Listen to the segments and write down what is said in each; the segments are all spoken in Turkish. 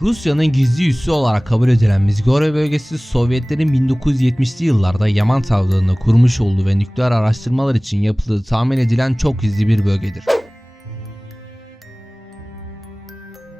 Rusya'nın gizli üssü olarak kabul edilen Mizgorod bölgesi Sovyetlerin 1970'li yıllarda Yaman Tavlığı'nda kurmuş olduğu ve nükleer araştırmalar için yapıldığı tahmin edilen çok gizli bir bölgedir.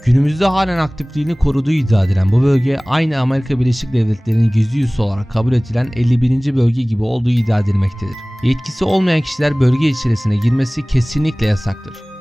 Günümüzde halen aktifliğini koruduğu iddia edilen bu bölge aynı Amerika Birleşik Devletleri'nin gizli üssü olarak kabul edilen 51. bölge gibi olduğu iddia edilmektedir. Yetkisi olmayan kişiler bölge içerisine girmesi kesinlikle yasaktır.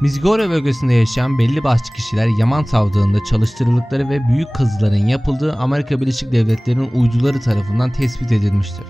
Mizgore bölgesinde yaşayan belli başlı kişiler Yaman Tavdağı'nda çalıştırıldıkları ve büyük kazıların yapıldığı Amerika Birleşik Devletleri'nin uyduları tarafından tespit edilmiştir.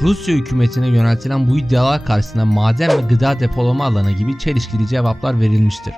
Rusya hükümetine yöneltilen bu iddialar karşısında maden ve gıda depolama alanı gibi çelişkili cevaplar verilmiştir.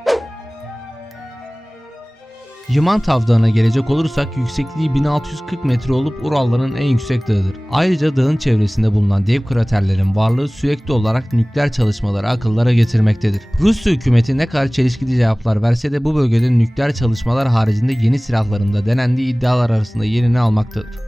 Yaman Tavdağı'na gelecek olursak yüksekliği 1640 metre olup Uralların en yüksek dağıdır. Ayrıca dağın çevresinde bulunan dev kraterlerin varlığı sürekli olarak nükleer çalışmaları akıllara getirmektedir. Rusya hükümeti ne kadar çelişkili cevaplar verse de bu bölgede nükleer çalışmalar haricinde yeni silahlarında denendiği iddialar arasında yerini almaktadır.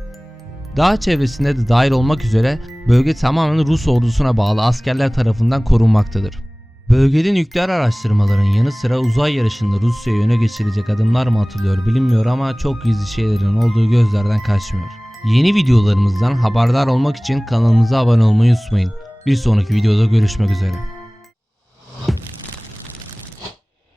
Dağ çevresinde de dahil olmak üzere bölge tamamen Rus ordusuna bağlı askerler tarafından korunmaktadır. Bölgede nükleer araştırmaların yanı sıra uzay yarışında Rusya'ya öne geçirecek adımlar mı atılıyor bilinmiyor ama çok gizli şeylerin olduğu gözlerden kaçmıyor. Yeni videolarımızdan haberdar olmak için kanalımıza abone olmayı unutmayın. Bir sonraki videoda görüşmek üzere.